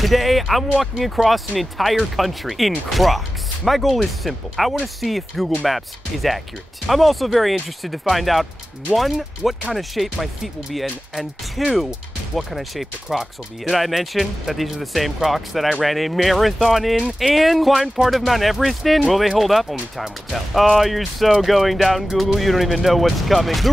Today, I'm walking across an entire country in Crocs. My goal is simple. I want to see if Google Maps is accurate. I'm also very interested to find out, one, what kind of shape my feet will be in, and two, what kind of shape the Crocs will be in. Did I mention that these are the same Crocs that I ran a marathon in and climbed part of Mount Everest in? Will they hold up? Only time will tell. Oh, you're so going down Google, you don't even know what's coming. The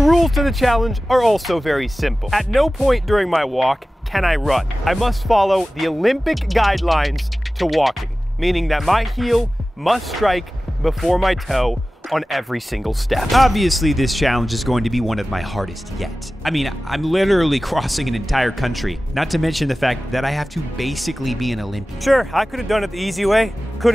rules to the challenge are also very simple. At no point during my walk can I run. I must follow the Olympic guidelines to walking, meaning that my heel must strike before my toe on every single step. Obviously, this challenge is going to be one of my hardest yet. I mean, I'm literally crossing an entire country, not to mention the fact that I have to basically be an Olympian. Sure, I could have done it the easy way. Could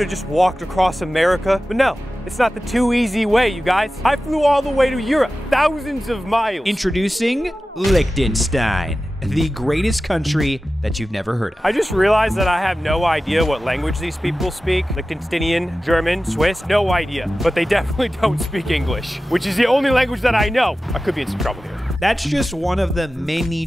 have just walked across America, but no, it's not the too easy way, you guys. I flew all the way to Europe, thousands of miles. Introducing Liechtenstein, the greatest country that you've never heard of. I just realized that I have no idea what language these people speak. Liechtensteinian, German, Swiss, no idea. But they definitely don't speak English, which is the only language that I know. I could be in some trouble here. That's just one of the many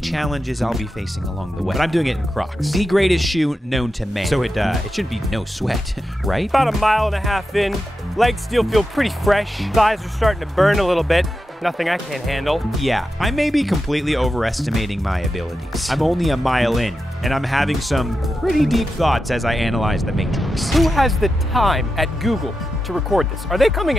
challenges I'll be facing along the way. But I'm doing it in Crocs, the greatest shoe known to man. So it uh, it should be no sweat, right? About a mile and a half in, legs still feel pretty fresh. Thighs are starting to burn a little bit. Nothing I can't handle. Yeah, I may be completely overestimating my abilities. I'm only a mile in, and I'm having some pretty deep thoughts as I analyze the Matrix. Who has the time at Google to record this? Are they coming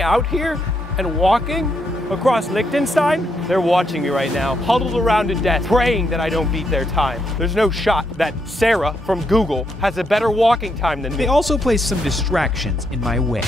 out here and walking across Liechtenstein? They're watching me right now, huddled around a desk, praying that I don't beat their time. There's no shot that Sarah from Google has a better walking time than me. They also place some distractions in my way.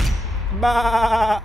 Bah.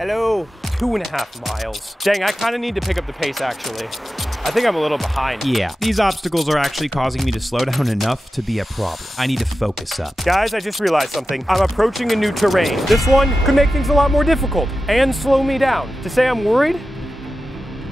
Hello. Two and a half miles. Dang, I kind of need to pick up the pace, actually. I think I'm a little behind. Yeah, these obstacles are actually causing me to slow down enough to be a problem. I need to focus up. Guys, I just realized something. I'm approaching a new terrain. This one could make things a lot more difficult and slow me down. To say I'm worried,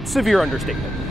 severe understatement.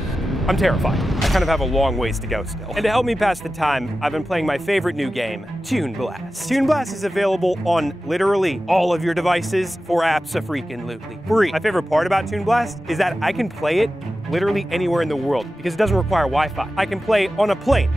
I'm terrified. I kind of have a long ways to go still. And to help me pass the time, I've been playing my favorite new game, Toon Blast. Toon Blast is available on literally all of your devices for abso-freaking-lutely free. My favorite part about Toon Blast is that I can play it literally anywhere in the world because it doesn't require Wi-Fi. I can play on a plane,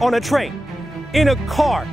on a train, in a car,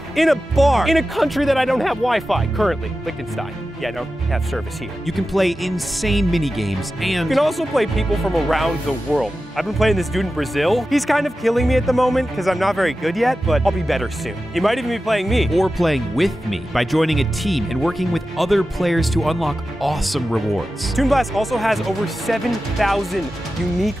in a bar, in a country that I don't have Wi-Fi currently, Liechtenstein. Yeah, don't have service here. You can play insane mini games and You can also play people from around the world. I've been playing this dude in Brazil. He's kind of killing me at the moment because I'm not very good yet, but I'll be better soon. You might even be playing me. or playing with me by joining a team and working with other players to unlock awesome rewards. Toon Blast also has over 7,000 unique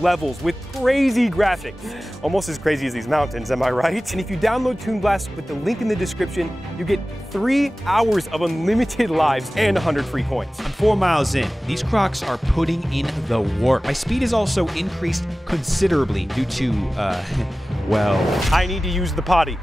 levels with crazy graphics. Almost as crazy as these mountains, am I right? And if you download Toon Blast with the link in the description, you get three hours of unlimited lives and 100 free coins. I'm four miles in. These Crocs are putting in the work. My speed is also increased considerably due to, uh, well, I need to use the potty.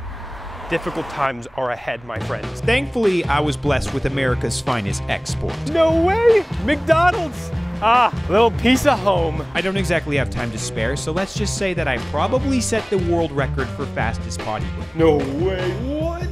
Difficult times are ahead, my friends. thankfully I was blessed with America's finest export. No way! McDonald's! Ah, little piece of home. I don't exactly have time to spare, so let's just say that I probably set the world record for fastest potty break. No way?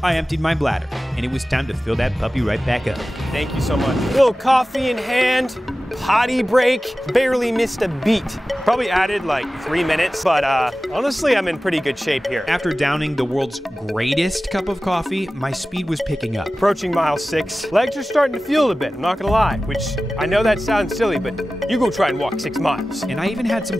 I emptied my bladder, and it was time to fill that puppy right back up. Thank you so much. Little coffee in hand, potty break, barely missed a beat. Probably added like three minutes, but uh, honestly, I'm in pretty good shape here. After downing the world's greatest cup of coffee, my speed was picking up. Approaching mile six, legs are starting to feel a bit, I'm not gonna lie, which I know that sounds silly, but you go try and walk six miles. And I even had some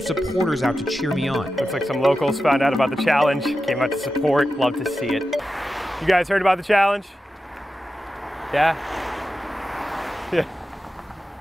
supporters out to cheer me on. Looks like some locals found out about the challenge, came out to support, love to see it. You guys heard about the challenge? Yeah?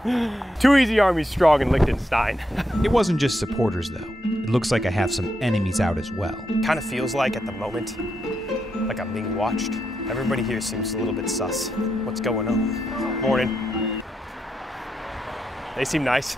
Yeah. Too easy army strong in Liechtenstein. It wasn't just supporters, though. It looks like I have some enemies out as well. kind of feels like at the moment, like I'm being watched. Everybody here seems a little bit sus. What's going on? Morning. They seem nice.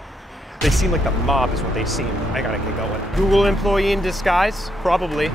they seem like the mob is what they seem. I gotta get going. Google employee in disguise? Probably.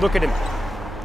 Look at him.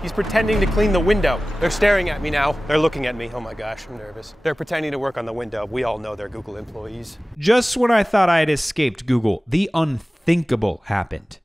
He's pretending to clean the window. They're staring at me now. They're looking at me. Oh my gosh, I'm nervous. They're pretending to work on the window. We all know they're Google employees. Just when I thought I had escaped Google, the unthinkable happened.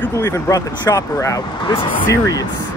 Google even brought the chopper out. This is serious.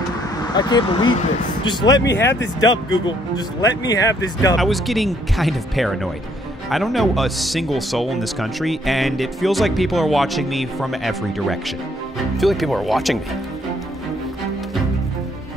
I can't believe this. Just let me have this dub, Google. Just let me have this dub. I was getting kind of paranoid. I don't know a single soul in this country, and it feels like people are watching me from every direction. I feel like people are watching me.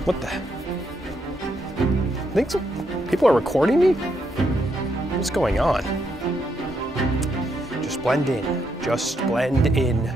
What the? I think so. People are recording me? What's going on? Just blend in. Just blend in.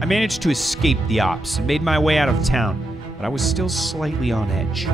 I managed to escape the ops and made my way out of town, but I was still slightly on edge.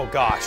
Oh gosh.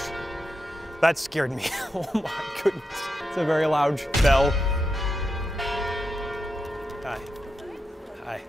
That scared me. Oh my goodness. It's a very loud bell. Hi. Hi.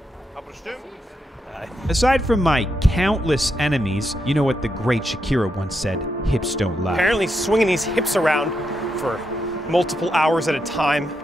Hi. Aside from my countless enemies, you know what the great Shakira once said hips don't lie. Apparently, swinging these hips around for multiple hours at a time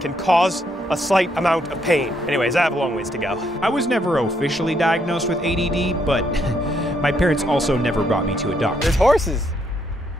can cause a slight amount of pain. Anyways, I have a long ways to go. I was never officially diagnosed with ADD, but my parents also never brought me to a doctor. There's horses.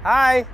Hi.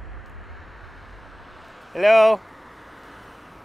Hello.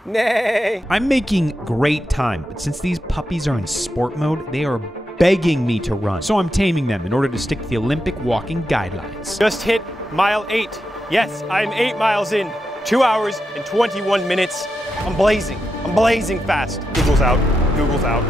Nay. I'm making great time, but since these puppies are in sport mode, they are begging me to run. So I'm taming them in order to stick to the Olympic walking guidelines. Just hit mile eight. Yes, I'm eight miles in. Two hours and 21 minutes. I'm blazing. I'm blazing fast. Google's out. Google's out.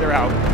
They're out.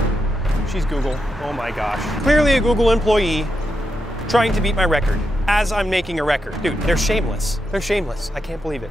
She's Google. Oh my gosh. Clearly a Google employee trying to beat my record as I'm making a record. Dude, they're shameless. They're shameless. I can't believe it.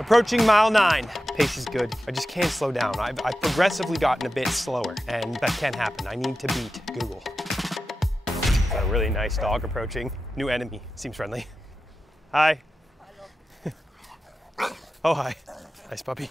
Approaching mile nine. Pace is good. I just can't slow down. I've, I've progressively gotten a bit slower, and that can't happen. I need to beat Google. Got a really nice dog approaching. New enemy. Seems friendly. Hi. oh, hi. Nice puppy.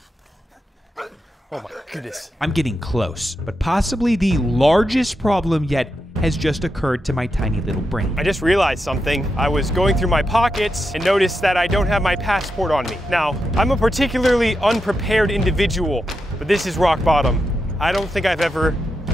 Oh my goodness. I'm getting close, but possibly the largest problem yet has just occurred to my tiny little brain. I just realized something. I was going through my pockets and noticed that I don't have my passport on me. Now, I'm a particularly unprepared individual, but this is rock bottom. I don't think I've ever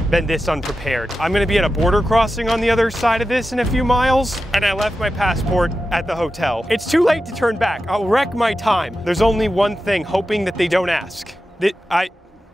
been this unprepared. I'm gonna be at a border crossing on the other side of this in a few miles, and I left my passport at the hotel. It's too late to turn back. I'll wreck my time. There's only one thing, hoping that they don't ask. Th- I,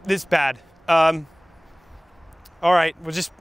this bad. Um, all right, we'll just,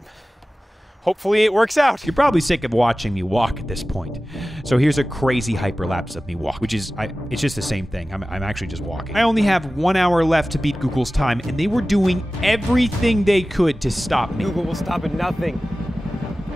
hopefully it works out. You're probably sick of watching me walk at this point. So here's a crazy hyperlapse of me walk, which is, I, it's just the same thing. I'm, I'm actually just walking. I only have one hour left to beat Google's time, and they were doing everything they could to stop me. Google will stop at nothing.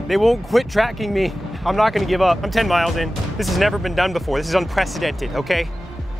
They won't quit tracking me. I'm not gonna give up. I'm 10 miles in. This has never been done before. This is unprecedented, okay?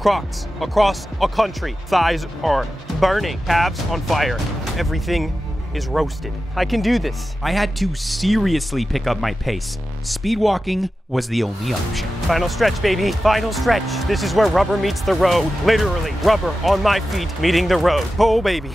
Crocs across a country. Thighs are burning, calves on fire. Everything is roasted. I can do this. I had to seriously pick up my pace. Speed walking was the only option. Final stretch, baby. Final stretch. This is where rubber meets the road. Literally, rubber on my feet meeting the road. Oh, baby.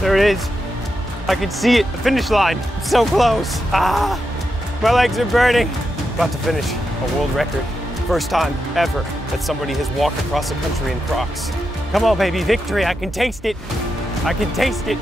There it is. I can see it. The finish line. So close. Ah, my legs are burning. About to finish a world record. First time ever that somebody has walked across the country in Crocs. Come on, baby. Victory. I can taste it. I can taste it.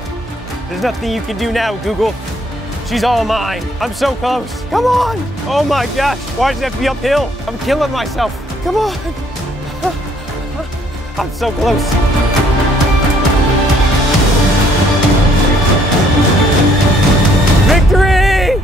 There's nothing you can do now, Google. She's all mine. I'm so close. Come on. Oh my gosh. Why does it have to be uphill? I'm killing myself. Come on. I'm so close. Victory!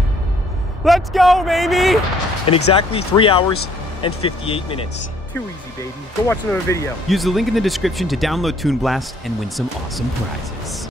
Let's go, baby! In exactly three hours and 58 minutes. Too easy, baby. Go watch another video. Use the link in the description to download Toon Blast and win some awesome prizes.